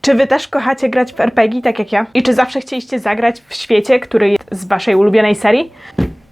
Czy wy też kochacie grać w RPG tak jak ja? I czy zawsze chcieliście zagrać w świecie, który jest z waszej ulubionej serii?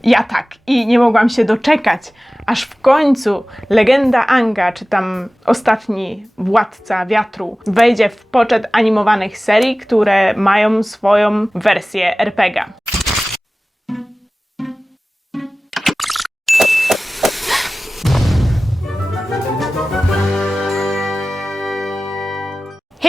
Ja tak i nie mogłam się doczekać, aż w końcu legenda Anga, czy tam ostatni władca wiatru, wejdzie w poczet animowanych serii, które mają swoją wersję RPG.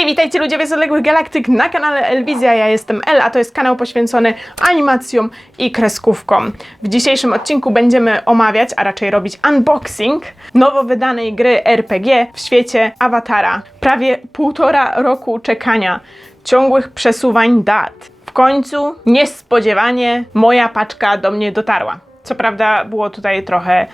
Witajcie ludzie z odległych galaktyk na kanale Elwizja. Ja jestem El, a to jest kanał poświęcony animacjom i kreskówkom. W dzisiejszym odcinku będziemy omawiać, a raczej robić unboxing nowo wydanej gry RPG w świecie Awatara. Prawie półtora roku czekania, ciągłych przesuwań dat. W końcu, niespodziewanie, moja paczka do mnie dotarła. Co prawda było tutaj trochę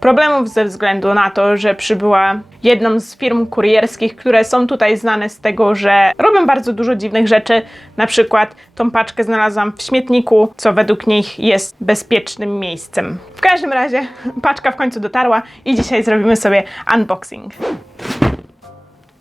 problemów ze względu na to, że przybyła jedną z firm kurierskich, które są tutaj znane z tego, że robią bardzo dużo dziwnych rzeczy. Na przykład tą paczkę znalazłam w śmietniku, co według nich jest bezpiecznym miejscem. W każdym razie paczka w końcu dotarła i dzisiaj zrobimy sobie unboxing.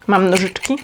Mam nożyczki.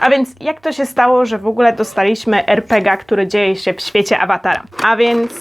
A więc jak to się stało, że w ogóle dostaliśmy RPG, który dzieje się w świecie Awatara? A więc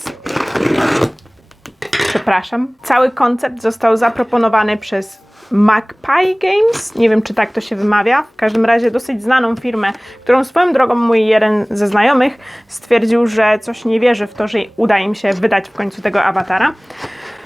przepraszam. Cały koncept został zaproponowany przez Magpie Games. Nie wiem, czy tak to się wymawia. W każdym razie dosyć znaną firmę, którą swoją drogą mój jeden ze znajomych stwierdził, że coś nie wierzy w to, że uda im się wydać w końcu tego awatara.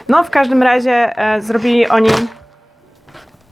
No, w każdym razie e, zrobili oni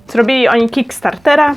zrobili oni Kickstartera,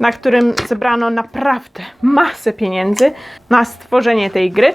na którym zebrano naprawdę masę pieniędzy na stworzenie tej gry.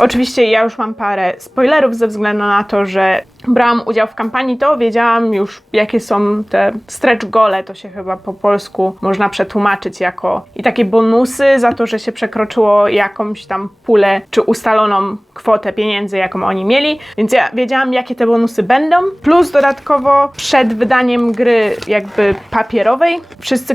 Oczywiście ja już mam parę spoilerów ze względu na to, że brałam udział w kampanii, to wiedziałam już jakie są te stretch gole, to się chyba po polsku można przetłumaczyć jako i takie bonusy za to, że się przekroczyło jakąś tam pulę czy ustaloną kwotę pieniędzy, jaką oni mieli, więc ja wiedziałam jakie te bonusy będą, plus dodatkowo przed wydaniem gry jakby papierowej, wszyscy,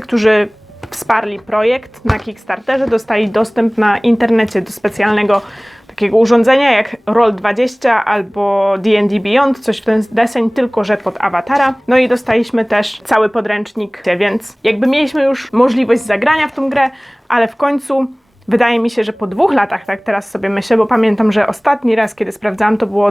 którzy wsparli projekt na Kickstarterze, dostali dostęp na internecie do specjalnego takiego urządzenia jak Roll20 albo D&D Beyond, coś w ten deseń, tylko że pod awatara. No i dostaliśmy też cały podręcznik, więc jakby mieliśmy już możliwość zagrania w tą grę, ale w końcu Wydaje mi się, że po dwóch latach, tak teraz sobie myślę, bo pamiętam, że ostatni raz, kiedy sprawdzałam, to było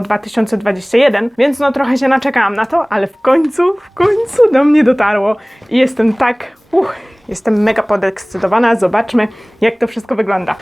2021, więc no trochę się naczekałam na to, ale w końcu, w końcu do mnie dotarło i jestem tak, uch, jestem mega podekscytowana. Zobaczmy, jak to wszystko wygląda.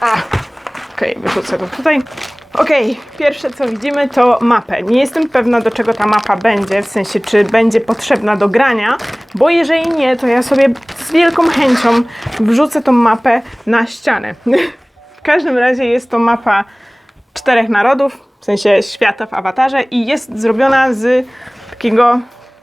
A, Okej, wyrzucę go tutaj. Okej, pierwsze co widzimy to mapę. Nie jestem pewna do czego ta mapa będzie, w sensie czy będzie potrzebna do grania, bo jeżeli nie, to ja sobie z wielką chęcią wrzucę tą mapę na ścianę. w każdym razie jest to mapa czterech narodów, w sensie świata w awatarze i jest zrobiona z takiego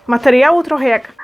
materiału trochę jak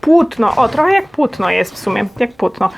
płótno. O, trochę jak płótno jest w sumie, jak płótno.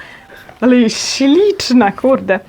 Ale jest śliczna, kurde.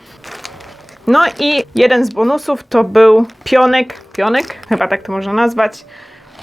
No i jeden z bonusów to był pionek, pionek, chyba tak to można nazwać,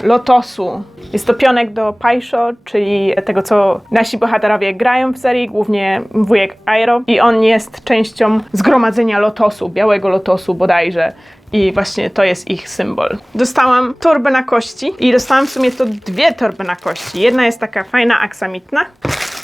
lotosu. Jest to pionek do Paisho, czyli tego, co nasi bohaterowie grają w serii, głównie wujek Airo. I on jest częścią zgromadzenia lotosu, białego lotosu bodajże. I właśnie to jest ich symbol. Dostałam torbę na kości i dostałam w sumie to dwie torby na kości. Jedna jest taka fajna, aksamitna,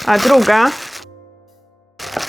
a druga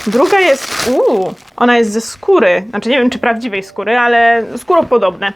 Druga jest, uuu, ona jest ze skóry. Znaczy nie wiem, czy prawdziwej skóry, ale skóropodobne.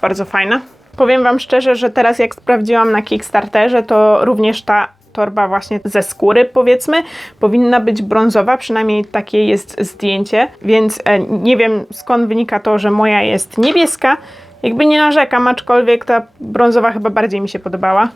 Bardzo fajna. Powiem Wam szczerze, że teraz jak sprawdziłam na Kickstarterze, to również ta torba właśnie ze skóry, powiedzmy, powinna być brązowa, przynajmniej takie jest zdjęcie, więc e, nie wiem skąd wynika to, że moja jest niebieska. Jakby nie narzekam, aczkolwiek ta brązowa chyba bardziej mi się podobała,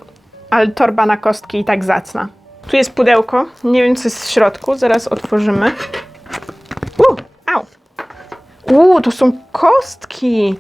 ale torba na kostki i tak zacna. Tu jest pudełko. Nie wiem, co jest w środku. Zaraz otworzymy. Uuu, au. Uuu, to są kostki.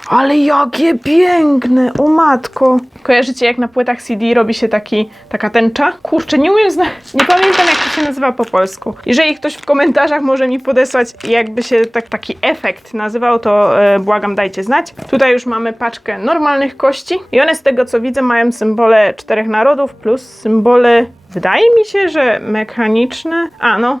Ale jakie piękne, o matko. Kojarzycie, jak na płytach CD robi się taki, taka tęcza? Kurczę, nie umiem znaleźć, nie pamiętam, jak to się nazywa po polsku. Jeżeli ktoś w komentarzach może mi podesłać, jakby się tak, taki efekt nazywał, to e, błagam, dajcie znać. Tutaj już mamy paczkę normalnych kości i one z tego, co widzę, mają symbole czterech narodów plus symbole Wydaje mi się, że mechaniczne. A no,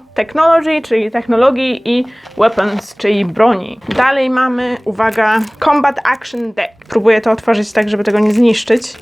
technology, czyli technologii i weapons, czyli broni. Dalej mamy, uwaga, combat action deck. Próbuję to otworzyć tak, żeby tego nie zniszczyć.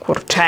Kurczę.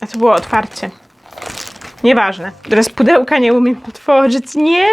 A to było otwarcie. Nieważne. Teraz pudełka nie umiem otworzyć. Nie!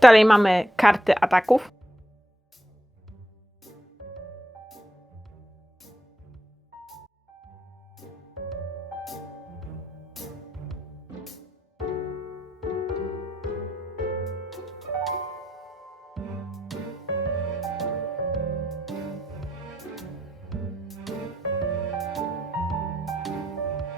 Dalej mamy karty ataków.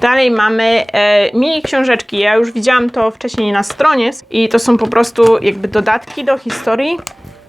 Dalej mamy e, mini książeczki. Ja już widziałam to wcześniej na stronie i to są po prostu jakby dodatki do historii,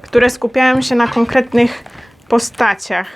które skupiają się na konkretnych postaciach,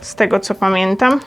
z tego co pamiętam.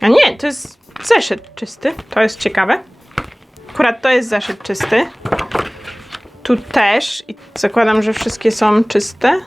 A nie, to jest zeszyt czysty. To jest ciekawe. Akurat to jest zeszyt czysty. Tu też. I zakładam, że wszystkie są czyste.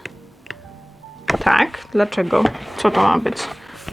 Tak, dlaczego? Co to ma być?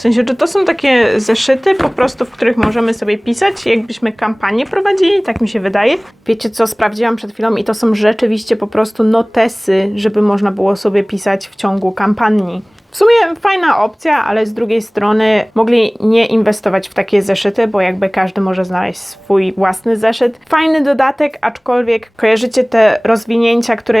W sensie, czy to są takie zeszyty po prostu, w których możemy sobie pisać, jakbyśmy kampanię prowadzili? Tak mi się wydaje. Wiecie co, sprawdziłam przed chwilą i to są rzeczywiście po prostu notesy, żeby można było sobie pisać w ciągu kampanii. W sumie fajna opcja, ale z drugiej strony mogli nie inwestować w takie zeszyty, bo jakby każdy może znaleźć swój własny zeszyt. Fajny dodatek, aczkolwiek kojarzycie te rozwinięcia, które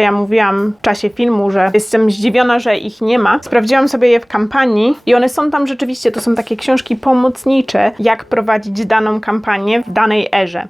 ja mówiłam w czasie filmu, że jestem zdziwiona, że ich nie ma. Sprawdziłam sobie je w kampanii i one są tam rzeczywiście, to są takie książki pomocnicze, jak prowadzić daną kampanię w danej erze.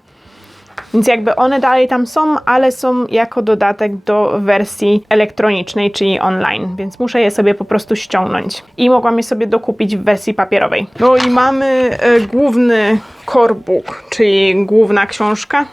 Więc jakby one dalej tam są, ale są jako dodatek do wersji elektronicznej, czyli online, więc muszę je sobie po prostu ściągnąć. I mogłam je sobie dokupić w wersji papierowej. No i mamy e, główny core book, czyli główna książka.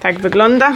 Tak wygląda.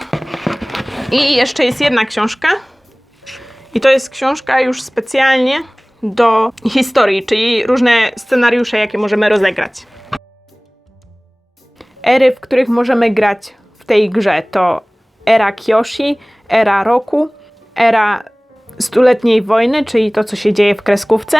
I jeszcze jest jedna książka. I to jest książka już specjalnie do historii, czyli różne scenariusze, jakie możemy rozegrać ery, w których możemy grać w tej grze. To era Kyoshi, era roku, era stuletniej wojny, czyli to, co się dzieje w kreskówce,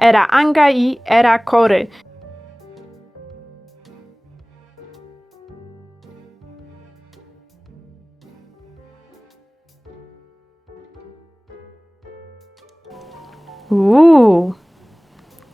era Anga i era Kory. Uuu,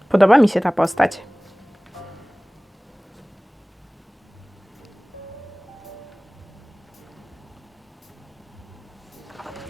podoba mi się ta postać.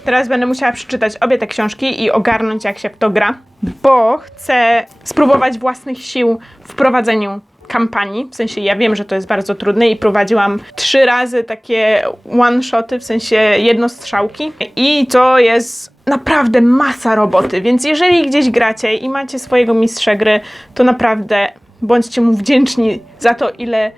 Teraz będę musiała przeczytać obie te książki i ogarnąć, jak się w to gra, bo chcę spróbować własnych sił w prowadzeniu kampanii. W sensie ja wiem, że to jest bardzo trudne i prowadziłam trzy razy takie one-shoty, w sensie jednostrzałki i to jest naprawdę masa roboty, więc jeżeli gdzieś gracie i macie swojego mistrza gry, to naprawdę bądźcie mu wdzięczni za to, ile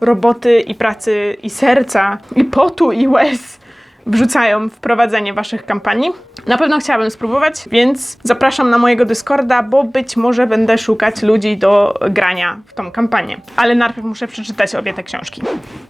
roboty i pracy i serca i potu i łez wrzucają w prowadzenie waszych kampanii. Na pewno chciałabym spróbować, więc zapraszam na mojego Discorda, bo być może będę szukać ludzi do grania w tą kampanię. Ale najpierw muszę przeczytać obie te książki.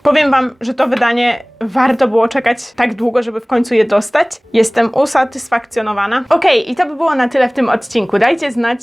Powiem wam, że to wydanie warto było czekać tak długo, żeby w końcu je dostać. Jestem usatysfakcjonowana. Okej, okay, i to by było na tyle w tym odcinku. Dajcie znać,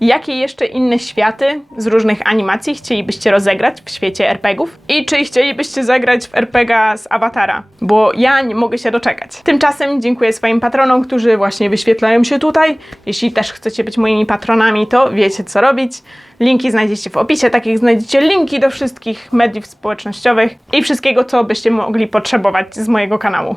Jakie jeszcze inne światy z różnych animacji chcielibyście rozegrać w świecie RPGów? I czy chcielibyście zagrać w RPGa z Awatara? Bo ja nie mogę się doczekać. Tymczasem dziękuję swoim patronom, którzy właśnie wyświetlają się tutaj. Jeśli też chcecie być moimi patronami, to wiecie co robić. Linki znajdziecie w opisie, tak jak znajdziecie linki do wszystkich mediów społecznościowych i wszystkiego, co byście mogli potrzebować z mojego kanału.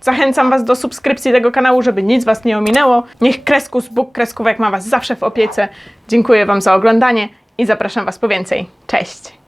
Zachęcam Was do subskrypcji tego kanału, żeby nic Was nie ominęło. Niech Kreskus Bóg Kreskówek ma Was zawsze w opiece. Dziękuję Wam za oglądanie i zapraszam Was po więcej. Cześć!